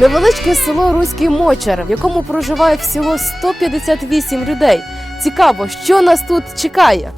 Невеличке село Руський Мочар, в якому проживає всього 158 людей. Цікаво, що нас тут чекає.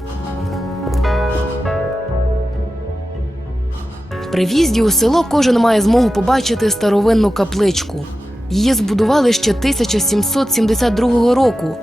При в'їзді у село кожен має змогу побачити старовинну капличку. Її збудували ще 1772 року.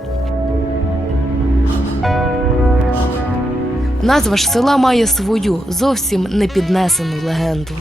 Назва ж села має свою зовсім непіднесену легенду.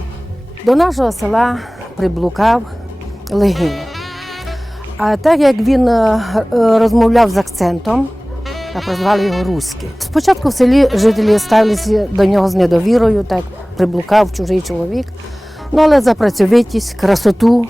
До нашого села приблукав легінь. А так як він е, е, розмовляв з акцентом, так прозвали його Руський. Спочатку в селі жителі ставилися до нього з недовірою, так приблукав чужий чоловік. Ну, але за працьовитість, красоту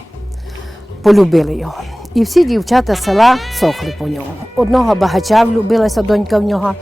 полюбили його. І всі дівчата села сохли по ньому. Одного багача влюбилася донька в нього,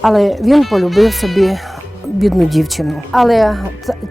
але він полюбив собі бідну дівчину. Але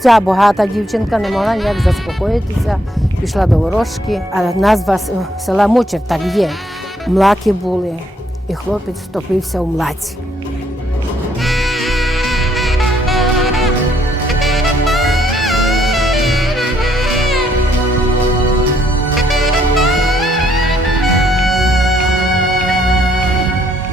ця багата дівчинка не могла ніяк заспокоїтися, пішла до ворожки, а назва села Мучер так є. Млаки були, і хлопець втопився у млаці.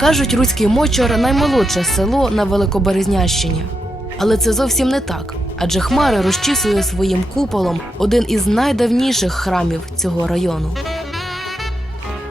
Кажуть, Руський Мочор наймолодше село на Великоберезнящині. Але це зовсім не так, адже Хмари розчісує своїм куполом один із найдавніших храмів цього району.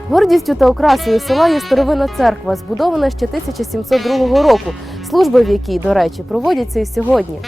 Гордістю та окрасою села є старовинна церква, збудована ще 1702 року, служби в якій, до речі, проводяться і сьогодні.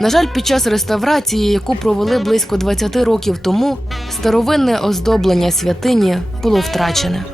На жаль, під час реставрації, яку провели близько 20 років тому, старовинне оздоблення святині було втрачене.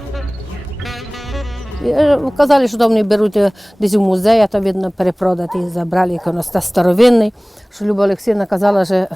Е, Казали, що вони беруть е, десь у музей, а то видно перепродати забрали іконостас старовинний. Що Люба Олексійовна казала, що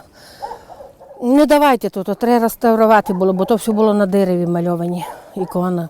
не давайте тут, то треба реставрувати було, бо то все було на дереві мальовані ікона.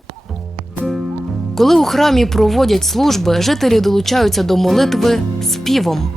Коли у храмі проводять служби, жителі долучаються до молитви співом.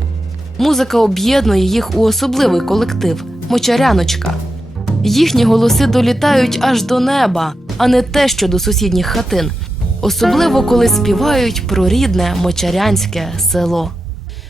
Музика об'єднує їх у особливий колектив мочаряночка. Їхні голоси долітають аж до неба, а не те, що до сусідніх хатин. Особливо коли співають про рідне мочарянське село.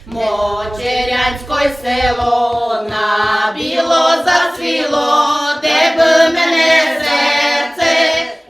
Мочерянське село на біло зацвіло, де би мене серце,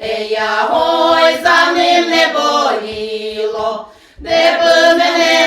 е, я гой за ним не боліло, де би мене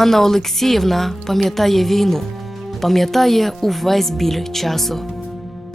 Ганна Олексіївна пам'ятає війну, пам'ятає увесь біль часу.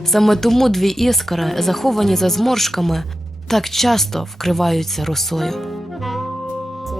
Саме тому дві іскри, заховані за зморшками, так часто вкриваються росою.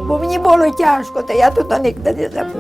Бо мені було тяжко, та я тут ніколи не забуду.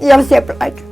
Я все плачу.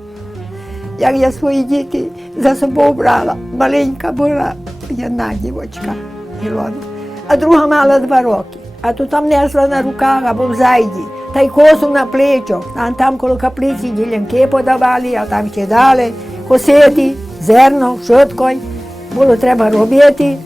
Як я свої діти за собою брала. Маленька була одна Ілона, а друга мала два роки. А то там несла на руках або в зайді, та й косу на плечах. А там коло каплиці ділянки подавали, а там ще дали косити, зерно, швидко. Було треба робити.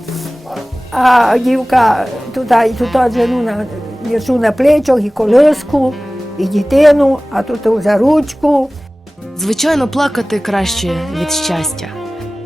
А дівка туди, тут жену на, несу на плечах і колиску, і дитину, а тут за ручку. Звичайно, плакати краще від щастя.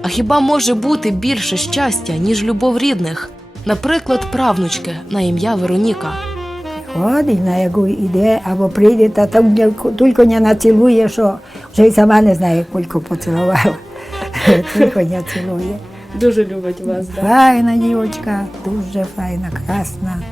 А хіба може бути більше щастя, ніж любов рідних? Наприклад, правнучки на ім'я Вероніка. Ходить на яку йде або прийде, та там тільки не націлує, що вже й сама не знає, кілько поцілувала. Тільки не цілує. Дуже любить вас. Файна дівчинка, дуже файна, красна,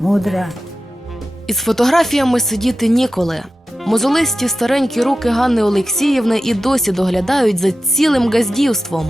мудра. Із фотографіями сидіти ніколи. Мозолисті старенькі руки Ганни Олексіївни і досі доглядають за цілим газдівством.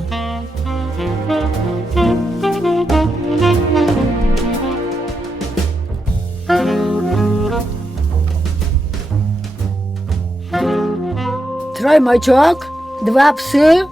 Мачок, два пси,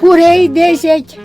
курей десять.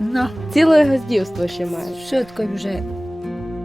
Ну, Ціле газдівство ще має. швидко вже.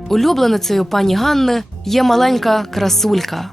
Улюбленицею пані Ганни є маленька красулька.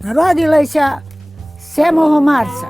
Народилася 7 марця,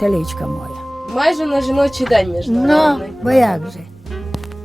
теличка моя. Майже на жіночий день Ну, бо як же?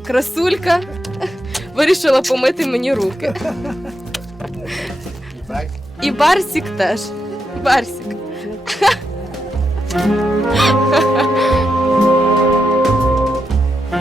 Красулька вирішила помити мені руки. І Барсік теж. Барсік.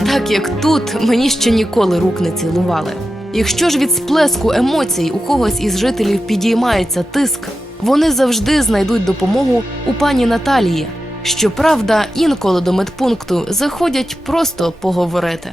Так як тут мені ще ніколи рук не цілували. Якщо ж від сплеску емоцій у когось із жителів підіймається тиск, вони завжди знайдуть допомогу у пані Наталії. Щоправда, інколи до медпункту заходять просто поговорити.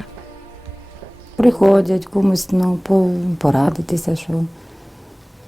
Приходять комусь ну, по- порадитися, що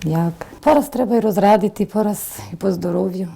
як. Пораз треба і розрадити, пораз і по здоров'ю,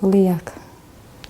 коли як.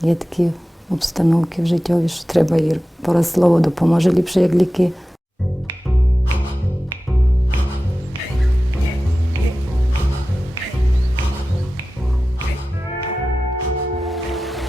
Є такі обстановки в життєві, що треба і пораз слово допоможе ліпше, як ліки.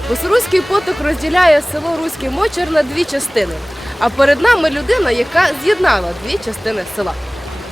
Босоруський поток розділяє село Руський Мочер на дві частини. А перед нами людина, яка з'єднала дві частини села.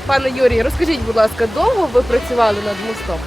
Пане Юрій, розкажіть, будь ласка, довго ви працювали над мостом?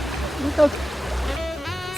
Ну так.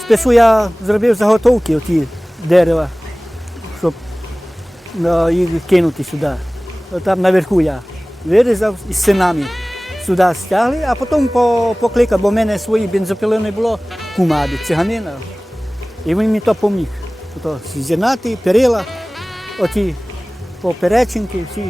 Спершу я зробив заготовки оті дерева, щоб ну, їх кинути сюди. Там наверху я вирізав із синами. Сюди стягли, а потім покликав, бо в мене свої бензопили не було, кумади, циганина. І він мені то допоміг. То з'єднати, перила, оті поперечинки, всі.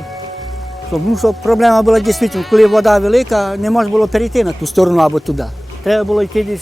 Щоб, ну, щоб проблема була дійсно, коли вода велика, не можна було перейти на ту сторону або туди. Треба було йти десь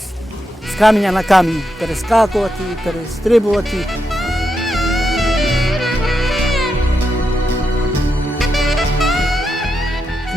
з каменя на камінь, перескакувати, перестрибувати.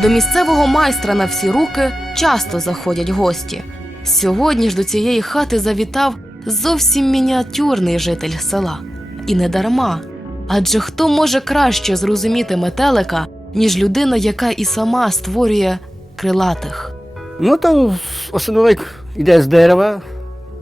До місцевого майстра на всі руки часто заходять гості. Сьогодні ж до цієї хати завітав зовсім мініатюрний житель села. І не дарма. Адже хто може краще зрозуміти метелика, ніж людина, яка і сама створює крилатих. Ну то основник йде з дерева,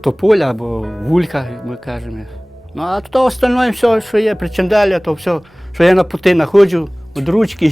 тополя або вулька, як ми кажемо. Ну а то остальне все, що є причиндаля, то все, що я на пути знаходжу, від ручки,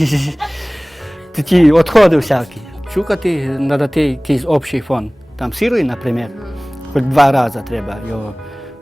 такі відходи всякі. Шукати, надати якийсь общий фон. Там сірий, наприклад, хоч два рази треба його.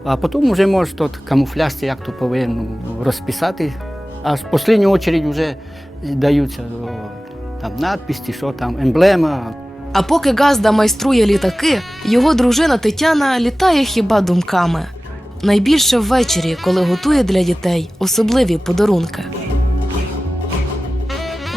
А потім вже може тут камуфляж, як то повинно розписати. Аж в останню чергу вже даються там надписи, що там, емблема, А поки Газда майструє літаки, його дружина Тетяна літає хіба думками. Найбільше ввечері, коли готує для дітей особливі подарунки.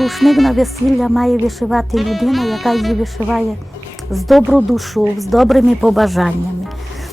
Рушник на весілля має вишивати людина, яка її вишиває з добру душу, з добрими побажаннями.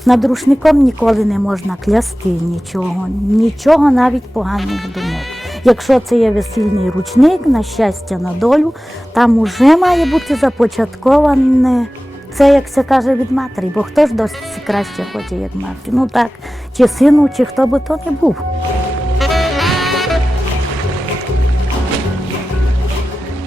Над рушником ніколи не можна клясти нічого, нічого навіть поганих думок. Якщо це є весільний ручник, на щастя, на долю, там уже має бути започатковане це, як се каже, від матері, бо хто ж досить краще хоче, як мати. Ну так, чи сину, чи хто би то не був.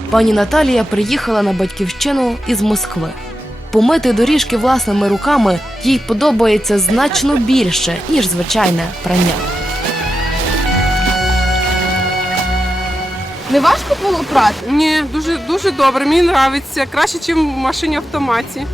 Пані Наталія приїхала на батьківщину із Москви. Помити доріжки власними руками їй подобається значно більше, ніж звичайне прання. Не важко було прати? Ні, дуже дуже добре. Мені подобається. Краще, ніж в машині автоматі.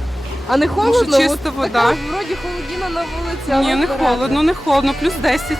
А не Тому що чиста вода. Вроді холодіна на вулиці. Ні, не холодно, не холодно, плюс 10.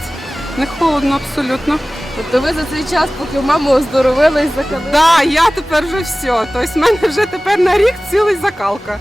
Не холодно абсолютно. Тобто ви за цей час, поки маму оздоровились, закалили? Так, да, я тепер вже все. Тобто в мене вже тепер на рік цілий закалка.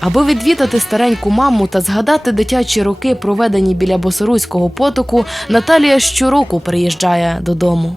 Аби відвідати стареньку маму та згадати дитячі роки, проведені біля Босоруського потоку, Наталія щороку приїжджає додому.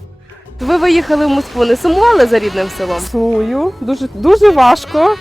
Ви виїхали в Москву, не сумували за рідним селом? Сую. Дуже, дуже важко,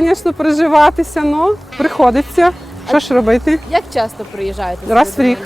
звісно, переживатися, але приходиться. Що ж робити? Як часто приїжджаєте? Раз в рік.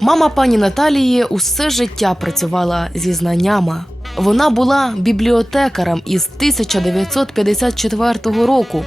Мама пані Наталії усе життя працювала зі знаннями. Вона була бібліотекарем із 1954 року.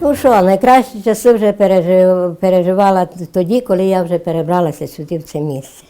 Ну що, найкращі часи вже пережив, переживала тоді, коли я вже перебралася сюди в це місце.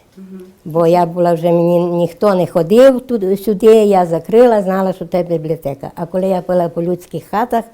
Бо я була вже мені ніхто не ходив туди, сюди, я закрила, знала, що це бібліотека. А коли я була по людських хатах,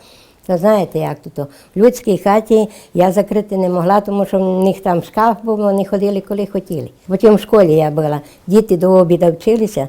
то знаєте, як тут? В людській хаті я закрити не могла, тому що в них там шкаф був, вони ходили, коли хотіли. Потім в школі я була, діти до обіду вчилися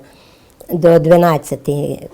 до 12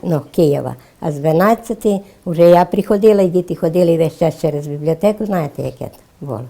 ну, Києва, а з 12 вже я приходила, і діти ходили весь час через бібліотеку, знаєте, яке це було.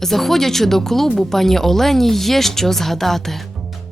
Заходячи до клубу, пані Олені є що згадати.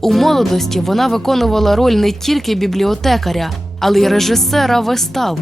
У молодості вона виконувала роль не тільки бібліотекаря, але й режисера вистав.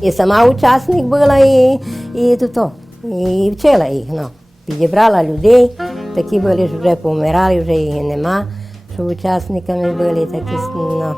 І сама учасник була, і, і, то, і вчила їх. Ну. Підібрала людей, такі були, що вже помирали, вже їх нема, що учасниками були такі. Ну.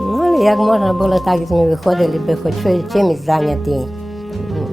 Ну, як можна було, так ми виходили, би хоч чимось зайняти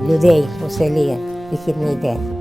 людей у селі вихідний день.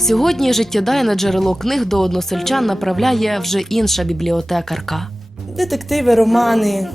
Сьогодні життєдайне джерело книг до односельчан направляє вже інша бібліотекарка. Детективи, романи.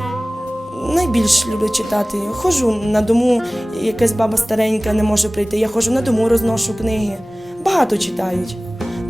Найбільш люблю читати. Ходжу на дому, якась баба старенька не може прийти. Я ходжу на дому, розношу книги. Багато читають.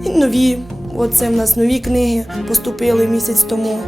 І нові. Оце в нас нові книги поступили місяць тому.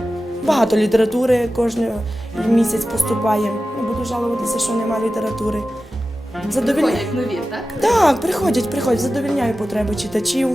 Багато літератури кожен місяць поступає. Не буду жалуватися, що нема літератури. Задовільняю. нові, так? Так, приходять, приходять, задовільняю потреби читачів.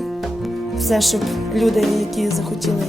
Все, щоб люди, які захотіли.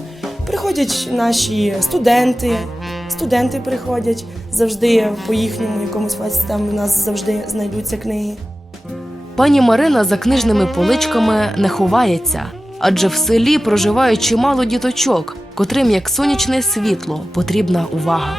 Приходять наші студенти, студенти приходять завжди по їхньому якомусь фасі, там у нас завжди знайдуться книги. Пані Марина за книжними поличками не ховається, адже в селі проживає чимало діточок, котрим як сонячне світло потрібна увага.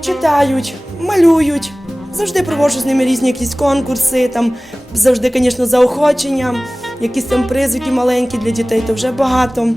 Читають, малюють. Завжди проводжу з ними різні якісь конкурси, там завжди, звісно, заохочення, якісь там призвики маленькі для дітей, то вже багато.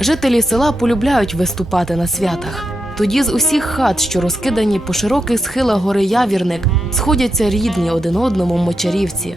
Жителі села полюбляють виступати на святах. Тоді з усіх хат, що розкидані по широких схилах гори Явірник, сходяться рідні один одному мочарівці.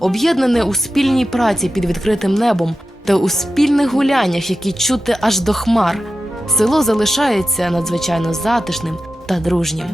Об'єднане у спільній праці під відкритим небом та у спільних гуляннях, які чути аж до хмар, село залишається надзвичайно затишним та дружнім.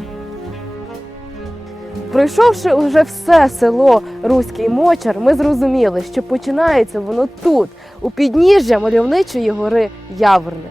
Пройшовши уже все село Руський Мочар, ми зрозуміли, що починається воно тут, у підніжжя мальовничої гори Яворни.